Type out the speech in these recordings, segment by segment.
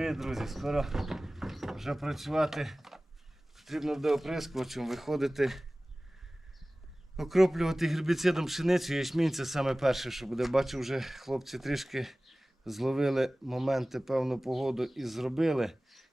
Привіт, друзі! Скоро вже працювати. Потрібно буде оприскувачем виходити, окроплювати гербіцидом пшеницю. Ячмінь це саме перше, що буде. Бачу, вже хлопці трішки зловили моменти певну погоду і зробили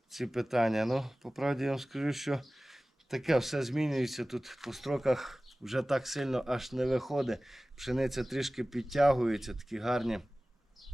ці питання. Ну, по правді я вам скажу, що таке все змінюється тут по строках. Вже так сильно аж не виходить. Пшениця трішки підтягується, такі гарні.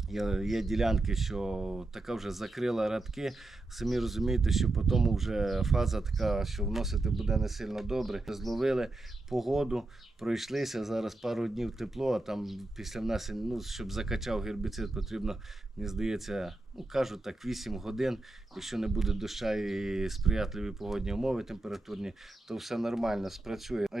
Є, ділянки, що така вже закрила радки. Самі розумієте, що по тому вже фаза така, що вносити буде не сильно добре. Зловили погоду, пройшлися. Зараз пару днів тепло, а там після внесення, ну, щоб закачав гербіцид, потрібно, мені здається, ну кажуть так, 8 годин. Якщо не буде доща і сприятливі погодні умови температурні, то все нормально спрацює. А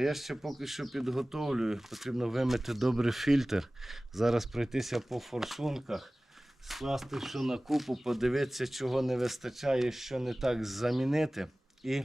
я ще поки що підготовлюю. Потрібно вимити добре фільтр. Зараз пройтися по форсунках, скласти що на купу, подивитися, чого не вистачає, що не так замінити. І,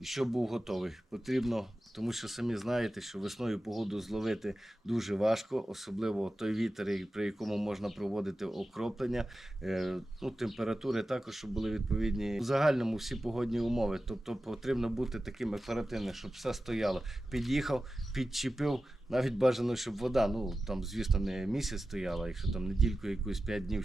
і щоб був готовий. Потрібно, тому що самі знаєте, що весною погоду зловити дуже важко, особливо той вітер, при якому можна проводити окроплення. Е, ну, температури також, щоб були відповідні. У загальному всі погодні умови. Тобто потрібно бути таким оперативним, щоб все стояло. Під'їхав, підчепив. Навіть бажано, щоб вода, ну там, звісно, не місяць стояла. Якщо там недільку якусь 5 днів,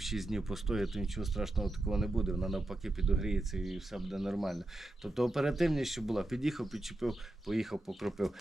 6 днів постоїть, то нічого страшного такого не буде. Вона навпаки підогріється і все буде нормально. Тобто оперативність, щоб була, під'їхав, підчепив, поїхав, покропив.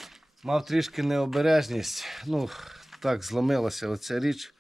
Мав трішки необережність. Ну, так, зломилася оця річ,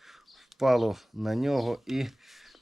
впало на нього і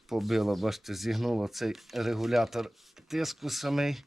побило. Бачите, зігнуло цей регулятор тиску самий.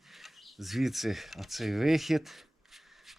Звідси оцей вихід.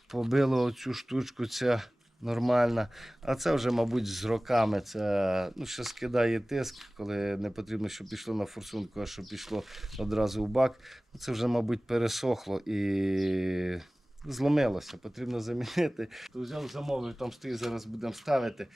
Побило оцю штучку, ця нормальна. А це вже, мабуть, з роками. Це ну, що скидає тиск, коли не потрібно, щоб пішло на форсунку, а щоб пішло одразу в бак. Ну, Це вже, мабуть, пересохло і зломилося. Потрібно замінити. То взяв, замовив, там стоїть, зараз будемо ставити.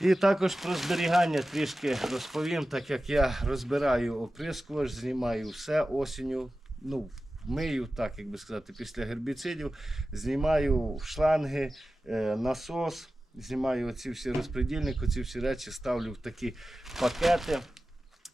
І також про зберігання трішки розповім, так як я розбираю оприскувач, знімаю все осінню. Ну, мию, так як би сказати, після гербіцидів, знімаю шланги, е, насос, знімаю оці всі розпредільники, оці всі речі ставлю в такі пакети.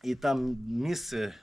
І там місце,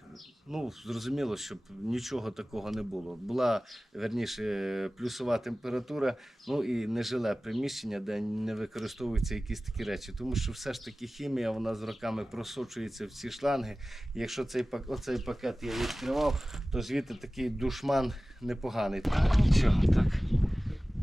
ну зрозуміло, щоб нічого такого не було. Була верніше плюсова температура, ну і нежиле приміщення, де не використовуються якісь такі речі. Тому що все ж таки хімія вона з роками просочується в ці шланги. Якщо цей оцей пакет я відкривав, то звідти такий душман непоганий. Нічого, так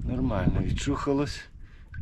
нормально відчухалось.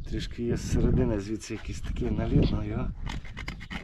Трішки є середини, звідси якийсь такий наліт, але його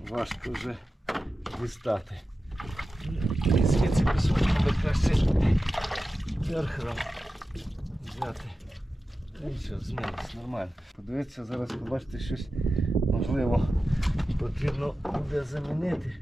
важко вже дістати. Звідси пісочок би краще верхом взяти. Ну все, змінилось, нормально. Подивіться, зараз побачите щось можливо потрібно буде замінити.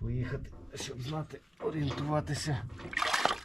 Поїхати, щоб знати, орієнтуватися,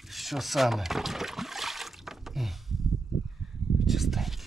що саме. М. Чистенький.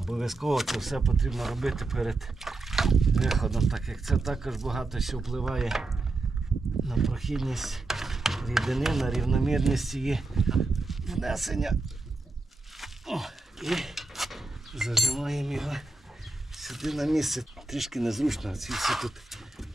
Обов'язково це все потрібно робити перед виходом, так як це також багато що впливає на прохідність рідини, на рівномірність її внесення. О, і зажимаємо його сюди на місце. Трішки незручно ці всі тут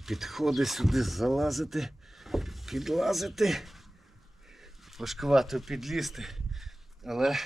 підходи сюди залазити, підлазити, важкувато підлізти, але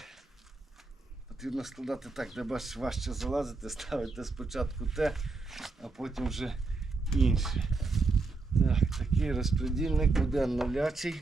потрібно складати так, де бачиш важче залазити, ставити спочатку те, а потім вже інше. Так, такий розпредільник буде нулячий.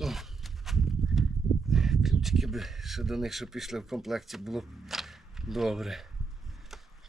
О. Ключики би ще до них, що пішли в комплекті, було б добре.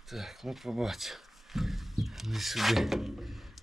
Так, ну побачимо. Не сюди.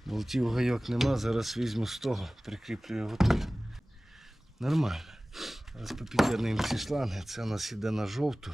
Болтів гайок нема, зараз візьму з того, прикріплю його тут. Нормально. Зараз попід'єднуємо ці шланги. Це у нас іде на жовту.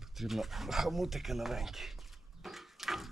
Потрібно хамутики новенькі.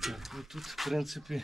Так, ну тут в принципі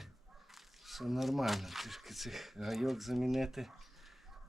все нормально. Трішки цих гайок замінити.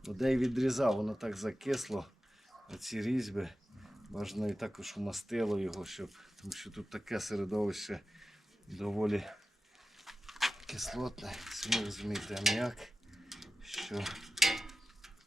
Людей відрізав, воно так закисло. Оці різьби. Бажано і також умастило його, щоб, тому що тут таке середовище доволі кислотне. Самі розумієте, аміак, що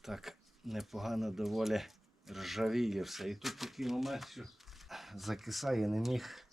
так непогано доволі ржавіє все. І тут такий момент, що закисає, не міг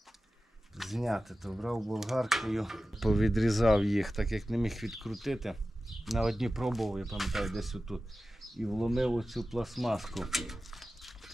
зняти, то брав болгаркою, повідрізав їх, так як не міг відкрутити. На одні пробував, я пам'ятаю, десь отут. І вломив оцю пластмаску.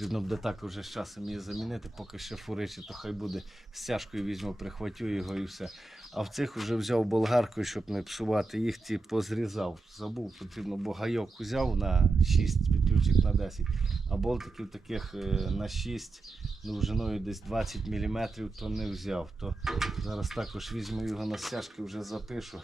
Потрібно буде так вже з часом її замінити, поки ще фуричі, то хай буде стяжкою візьму, прихватю його і все. А в цих вже взяв болгаркою, щоб не псувати їх, ті позрізав. Забув, потрібно, бо гайок взяв на 6 підключок на 10, а болтиків таких е, на 6 довжиною десь 20 мм, то не взяв. То зараз також візьму його на стяжки, вже запишу.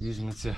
Візьметься,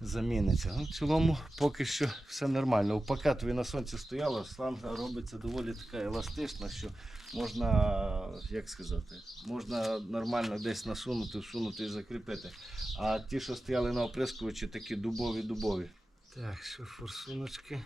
заміниться. Ну, в цілому поки що все нормально. У пакетові на сонці стояло, шланга робиться доволі така еластична, що можна, як сказати, можна нормально десь насунути, всунути і закріпити. А ті, що стояли на оприскувачі, такі дубові-дубові. Так, що форсуночки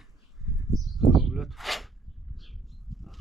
роблять.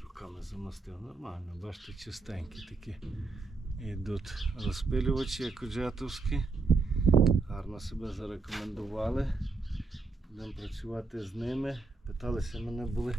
Руками замостив нормально, бачите, чистенькі такі. Йдуть розпилювачі екоджетовські. Гарно себе зарекомендували. Будемо працювати з ними. Питалися мене були,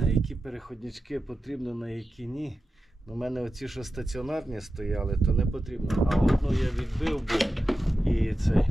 на які переходнички потрібно, на які ні. У мене оці, що стаціонарні стояли, то не потрібно. А одну я відбив був і цей.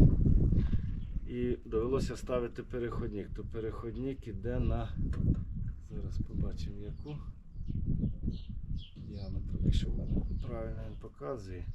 І довелося ставити переходник. То переходник іде на. Зараз побачимо яку. Діаметр, якщо в мене правильно він показує.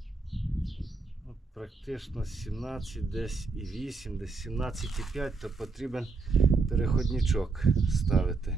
Практично 17, десь і 8, десь 17,5, то потрібен переходничок ставити.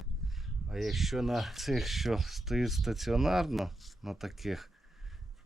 А якщо на цих, що стоїть стаціонарно, на таких,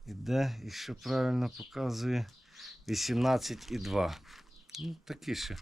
іде, і що правильно показує 18,2. Ну, такі ще.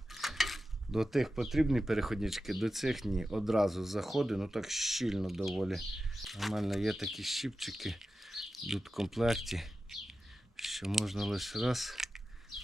До тих потрібні переходнички, до цих ні. Одразу заходить, ну так щільно доволі. Нормально є такі щіпчики, йдуть в комплекті що можна лише раз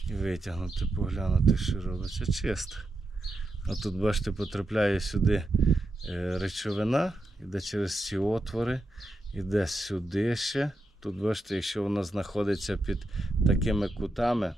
і витягнути, поглянути, що робиться чисто. А тут, бачите, потрапляє сюди е, речовина, іде через ці отвори, іде сюди ще. Тут, бачите, якщо вона знаходиться під такими кутами,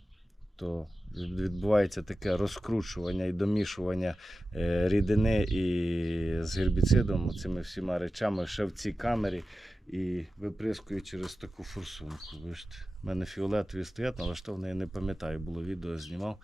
то відбувається таке розкручування і домішування е, рідини і з гербіцидом, цими всіма речами ще в цій камері і виприскую через таку форсунку. Бачите, У мене фіолетові стоять, налаштовані, я не пам'ятаю, було відео знімав.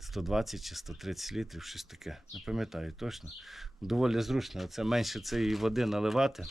120 чи 130 літрів, щось таке. Не пам'ятаю точно. Доволі зручно. Це менше цієї води наливати.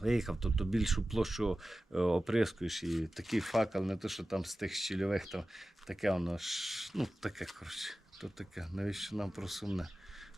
Виїхав, тобто більшу площу е, оприскуєш і такий факел, не то, що там з тих щільових, там таке воно ж, ну таке, коротше, то таке, навіщо нам просумне.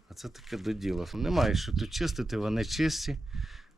А це таке до діла. Немає що тут чистити, вони чисті,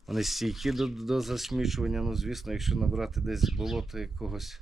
вони стійкі до, до засмічування. Ну, звісно, якщо набрати десь з болота якогось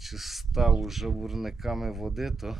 чи ставу жавурниками води, то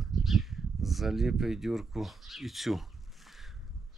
заліпить дюрку і цю.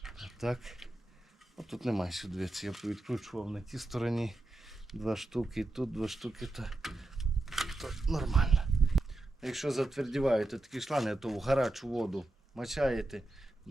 А так. Ну, тут немає що дивитися. Я повідкручував на тій стороні два штуки, і тут два штуки, то, то нормально. Якщо затвердіваєте такі шланги, то в гарячу воду мочаєте, ну,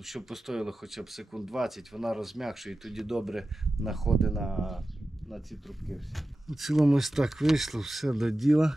щоб постояло хоча б секунд 20, вона розм'якшує і тоді добре находить на, на ці трубки. всі. У цілому ось так вийшло, все до діла.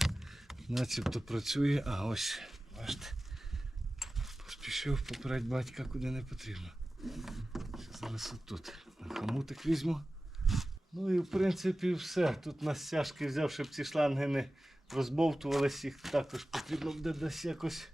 Начебто працює. А ось, бачите, поспішив попередь батька куди не потрібно. Зараз отут хомутик візьму. Ну і в принципі все. Тут на стяжки взяв, щоб ці шланги не розбовтувались, їх також потрібно буде десь якось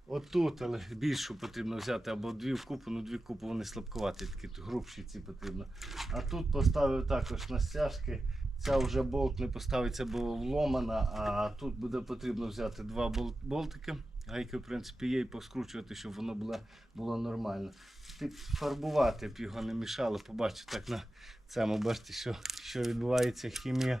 отут, але більшу потрібно взяти або дві в купу, ну дві купи вони слабкуваті, такі грубші ці потрібно. А тут поставив також на стяжки. Ця вже болт не поставиться, бо вломана, а тут буде потрібно взяти два болтики. Гайки, в принципі, є і поскручувати, щоб воно було, було нормально. Підфарбувати б його не мішало, побачите так на цьому, бачите, що, що відбувається хімія,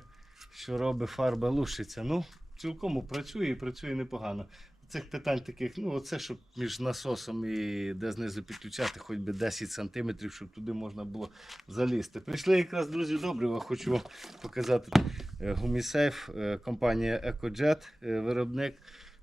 що робить фарба лущиться. Ну, цілком працює і працює непогано. Цих питань таких, ну оце, щоб між насосом і де знизу підключати, хоч би 10 см, щоб туди можна було залізти. Прийшли якраз, друзі, добре, хочу вам показати е, гумісейф, е, компанія EcoJet, е, виробник.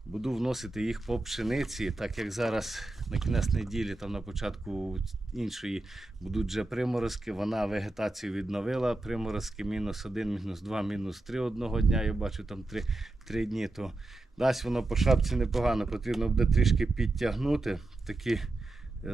Буду вносити їх по пшениці, так як зараз на кінець неділі, там на початку іншої будуть вже приморозки. Вона вегетацію відновила. Приморозки мінус 1, мінус 2, мінус 3 одного дня. Я бачу там 3, 3 дні. То дасть воно по шапці непогано. Потрібно буде трішки підтягнути. Такі е,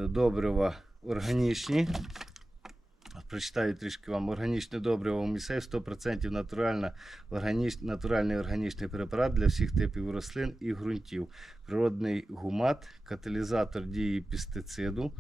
добрива органічні. Прочитаю трішки вам органічне добриво місей 100% натуральна, органіч, натуральний органічний препарат для всіх типів рослин і ґрунтів. Природний гумат, каталізатор дії пестициду,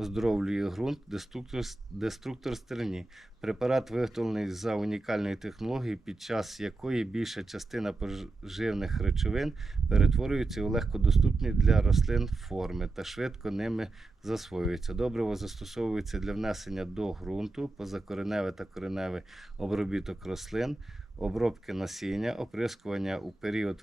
оздоровлює ґрунт, деструктор, деструктор стерні. Препарат виготовлений за унікальною технологією, під час якої більша частина поживних речовин перетворюється у легкодоступні для рослин форми та швидко ними засвоюється. Добриво застосовується для внесення до ґрунту, позакореневий та кореневий обробіток рослин, обробки насіння, оприскування у період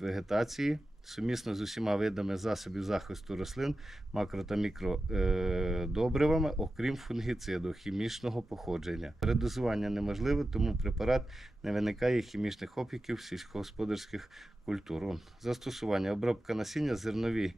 вегетації. Сумісно з усіма видами засобів захисту рослин, макро та мікродобривами, окрім фунгіциду хімічного походження. Передозування неможливе, тому препарат не виникає хімічних опіків сільськогосподарських культур. Застосування обробка насіння, зернові,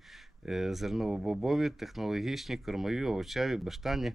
е, зерново-бобові, технологічні, кормові, овочеві, баштані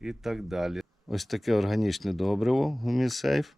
і так далі. Ось таке органічне добриво гумісейф,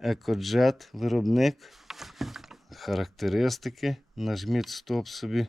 екоджет, виробник характеристики. Нажміть стоп собі,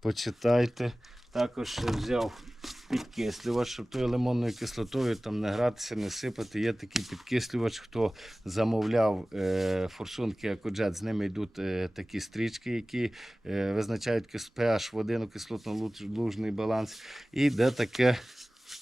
почитайте. Також взяв підкислювач, щоб тою лимонною кислотою там не гратися, не сипати. Є такий підкислювач, хто замовляв е, форсунки Екоджет, з ними йдуть е, такі стрічки, які е, визначають pH води, кислотно-лужний баланс. І де таке,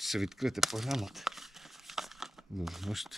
це відкрити, поглянути. Ну, можете.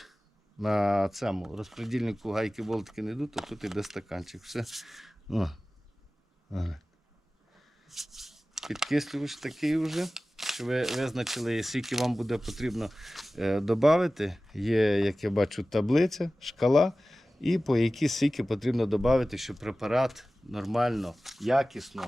На цьому розподільнику гайки болтики не йдуть, а тут іде стаканчик. Все. О. Підкислювач такий вже. Що ви визначили, скільки вам буде потрібно е, додати. Є, як я бачу, таблиця, шкала, і по якій скільки потрібно додати, щоб препарат нормально, якісно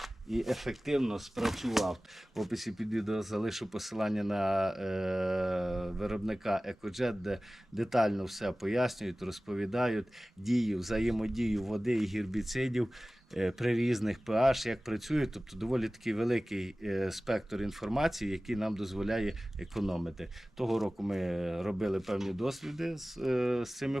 і ефективно спрацював. В описі під відео залишу посилання на е, виробника Екоджет, де детально все пояснюють, розповідають дію, взаємодію води і гербіцидів е, при різних pH, як працює. Тобто доволі такий великий е, спектр інформації, який нам дозволяє економити. Того року ми робили певні досліди з, е, з цими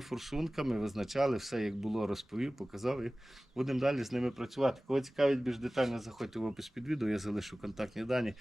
форсунками, визначали все, як було, розповів, показав і будемо далі з ними працювати. Кого цікавить більш детально, заходьте в опис під відео, я залишу контактні дані.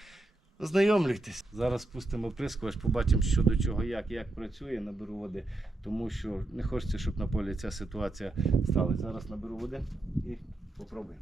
Ознайомлюйтесь. Зараз спустимо прискувач, побачимо, що до чого, як, як працює, наберу води, тому що не хочеться, щоб на полі ця ситуація сталася. Зараз наберу води і попробуємо.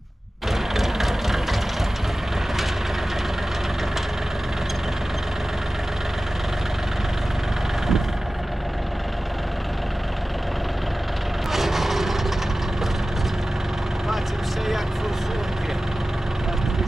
Бачимо все як форсунки.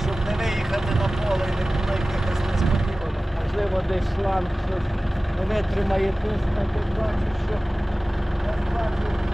Щоб не виїхати на поле і не було якихось. Можливо, десь шланг щось не витримає тиск, так як бачу, що я бачу,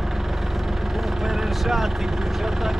пережатий, вже так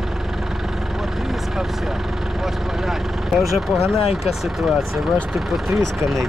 потріскався. Ось поглянь. Це вже поганенька ситуація, бачите, потрісканий.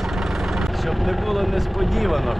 Щоб не було несподіванок.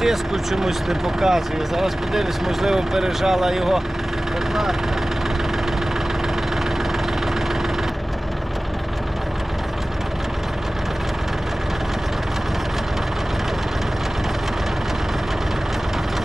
Тиску чомусь не показує. Зараз подивлюсь, можливо, пережала його прокладка.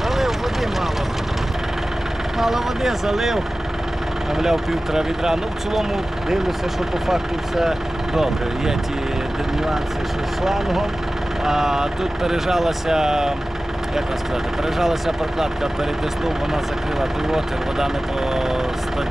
Залив води мало. Мало води залив. Навляв півтора відра. Ну, в цілому дивлюся, що по факту все добре. Є ті нюанси, що шлангом. А тут пережалася, як вам сказати, пережалася прокладка перед тиснув, вона закрила той вода не по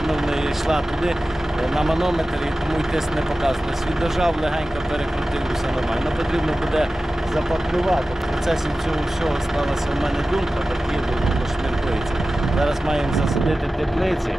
ну, не йшла туди е, на манометр і тому й тиск не показував. Віддержав, легенько перекрутив, все нормально. Потрібно буде запаклювати. В процесі цього всього сталася в мене думка, такі воно шміркується. Зараз маємо засадити теплиці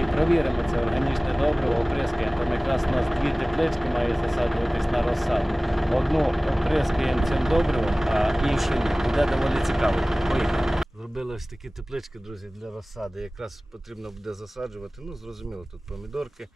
і провіримо це органічне добриво, оприскаємо. Там якраз у нас дві теплички має засаджуватись на розсаду. Одну оприскаємо цим добривом, а іншу. Буде доволі цікаво. Поїхали. Зробили ось такі теплички, друзі, для розсади. Якраз потрібно буде засаджувати. Ну, зрозуміло, тут помідорки,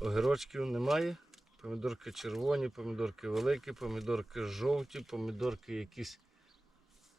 огірочків немає. Помідорки червоні, помідорки великі, помідорки жовті, помідорки якісь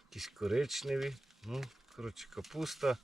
якісь коричневі. Ну, коротше, капуста.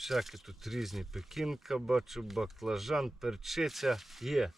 Всякі тут різні пекінка, бачу, баклажан, перчиця. Є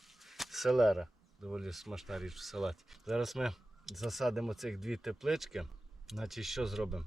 селера. Доволі смачна річ в салаті. Зараз ми засадимо цих дві теплички. Значить, що зробимо?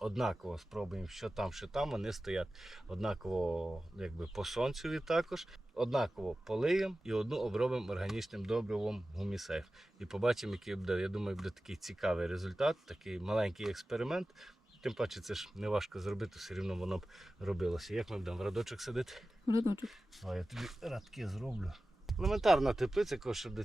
Однаково спробуємо, що там, що там. Вони стоять однаково якби, по сонцю також. Однаково полиємо і одну обробимо органічним добривом гумісейф. І побачимо, який буде. Я думаю, буде такий цікавий результат, такий маленький експеримент. Тим паче це ж не важко зробити, все рівно воно б робилося. Як ми будемо в радочок сидити? Рядочок. А я тобі радки зроблю. Елементарна теплиця, кого щоб буде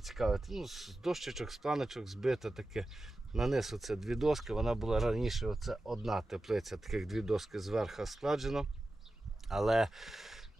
цікавити. Ну, з дощечок, з планочок збита таке. Наниз оце дві доски. Вона була раніше оце одна теплиця, таких дві доски зверху складжено. Але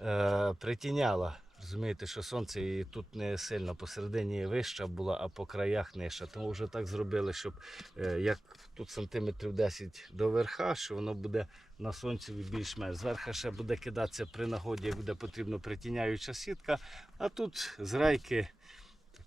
е, притіняла. Розумієте, що сонце і тут не сильно посередині вища була, а по краях нижча. Тому вже так зробили, щоб е, як тут сантиметрів 10 до верха, що воно буде на сонці більш-менш. Зверху ще буде кидатися при нагоді, як буде потрібно притіняюча сітка. А тут з рейки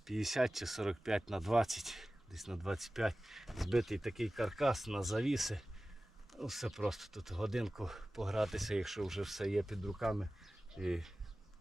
50 чи 45 на 20, десь на 25 збитий такий каркас на завіси. Ну, все просто тут годинку погратися, якщо вже все є під руками. І,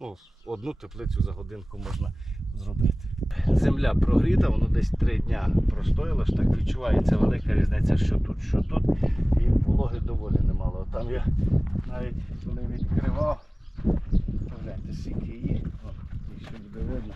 ну, одну теплицю за годинку можна зробити. Земля прогріта, воно десь три дня простояло, ж так відчувається велика різниця, що тут, що тут. І вологи доволі немало. Там я навіть коли відкривав, погляньте, скільки її, якщо буде видно.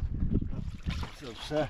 Це все,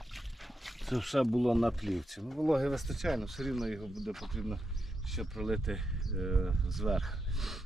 це все було на плівці. Ну, вологи вистачає, але все рівно його буде потрібно ще пролити е, зверху.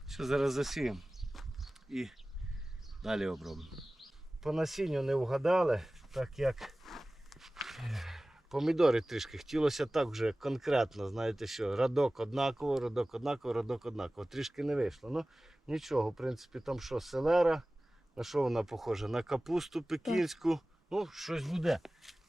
Що зараз засіємо і далі обробимо. По насінню не вгадали, так як е, помідори трішки хотілося так вже конкретно, знаєте що, радок однаково, радок однаково, радок однаково. Трішки не вийшло. Ну нічого, в принципі, там що, селера, на що вона похожа? На капусту пекінську. Ну, щось буде.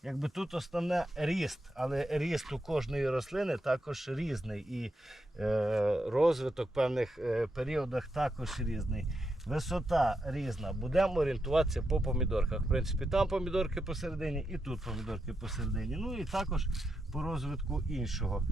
Якби тут основне ріст, але ріст у кожної рослини також різний. І е, розвиток в певних е, періодах також різний. Висота різна. Будемо орієнтуватися по помідорках. В принципі, там помідорки посередині і тут помідорки посередині. Ну і також по розвитку іншого.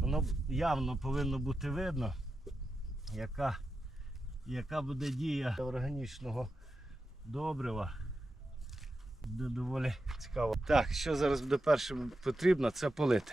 Воно явно повинно бути видно, яка, яка буде дія органічного добрива. Буде доволі цікаво. Так, що зараз буде першим потрібно, це полити.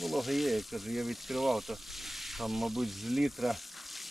Волога є, я кажу, я відкривав, то там, мабуть, з літра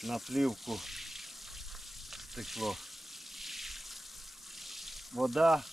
на плівку стекло. Вода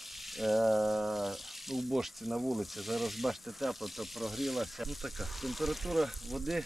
е- у бошці на вулиці. Зараз бачите тепло, то прогрілася. Ну така температура води,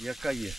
яка є.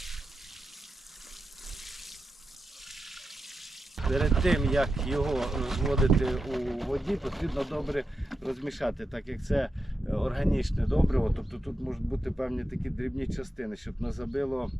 Перед тим, як його розводити у воді, потрібно добре розмішати, так як це органічне добриво, тобто тут можуть бути певні такі дрібні частини, щоб не забило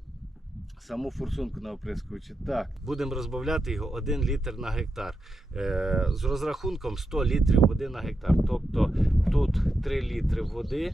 саму форсунку на оприскувачі. Так, будемо розбавляти його 1 літр на гектар. Е, з розрахунком 100 літрів води на гектар. Тобто тут 3 літри води,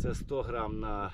це 100 грам на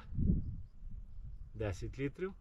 10 літрів.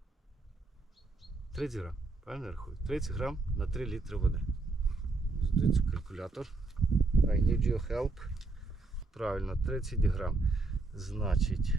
30 грам. Правильно рахую? 30 грам на 3 літри води. Здається калькулятор. I need your help. Правильно, 30 грам. Значить.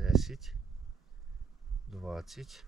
10. 20.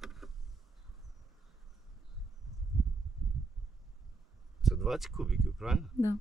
Це 20 кубиків, правильно? Да.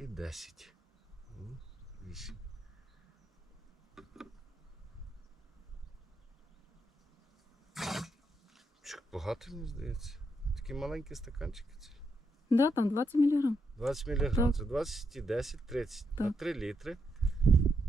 І 10. 8. Чик, багато мені здається. Такі маленькі стаканчики ці. Да, там 20 мг. 20 мг. Так. Це 20 і 10, 30 на Так. 3 літри.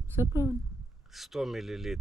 Все правильно. 100 мл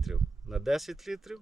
на 10 літрів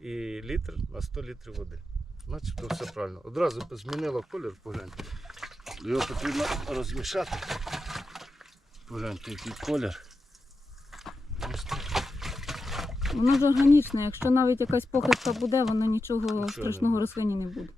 і літр на 100 літрів води. Начебто все правильно. Одразу змінило колір, погляньте. Його потрібно розмішати. Погляньте, який колір. Ось так. Воно ж органічне. Якщо навіть якась похибка буде, воно нічого Нічого страшного не рослині не буде.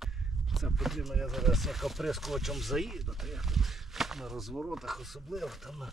Це потрібно, я зараз як оприскувачем заїду, то я тут на розворотах особливо там на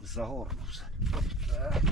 загорнувся. Так.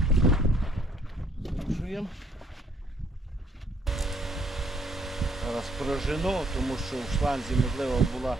Зараз прожену, тому що в шланзі, можливо, була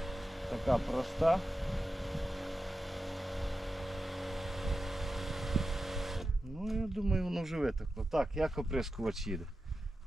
така проста. Ну, я думаю, воно вже витекло. Так, як оприскувач їде?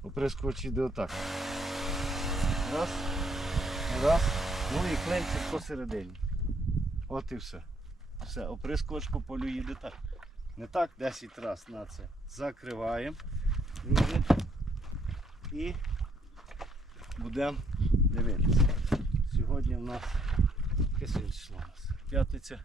Оприскувач їде отак. Раз. Раз. Ну і клемчик посередині. От і все. Все, оприскувач по полю їде так. Не так 10 разів на це. Закриваємо. І будемо дивитися. Сьогодні в нас яке сьогодні число у нас? П'ятниця.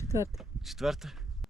Четверте. 4,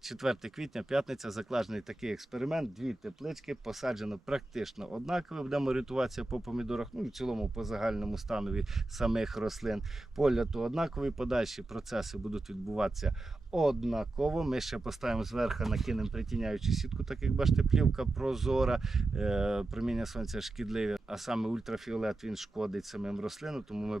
4 квітня, п'ятниця, заклажений такий експеримент. Дві теплички посаджено практично однаково. Будемо орієнтуватися по помідорах, ну в цілому по загальному станові самих рослин. Поля то однакові, подальші процеси будуть відбуватися однаково. Ми ще поставимо зверху, накинемо притіняючу сітку, так як бачите, плівка прозора, е, проміння сонця шкідливі, а саме ультрафіолет він шкодить самим рослинам, тому ми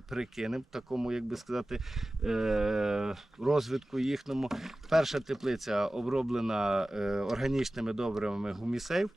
прикинемо такому, як би сказати, е, розвитку їхньому. Перша теплиця оброблена е, органічними добривами гумісейв.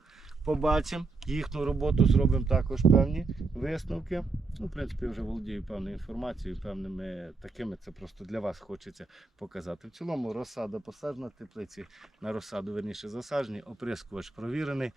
Побачимо їхню роботу, зробимо також певні висновки. Ну, в принципі, вже володію певною інформацією, певними такими. Це просто для вас хочеться показати. В цілому розсада посаджена, теплиці на розсаду верніше засаджені, оприскувач провірений.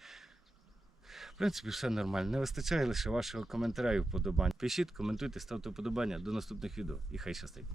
В принципі, все нормально. Не вистачає лише вашого коментаря і вподобань. Пишіть, коментуйте, ставте вподобання. До наступних відео і хай щастить.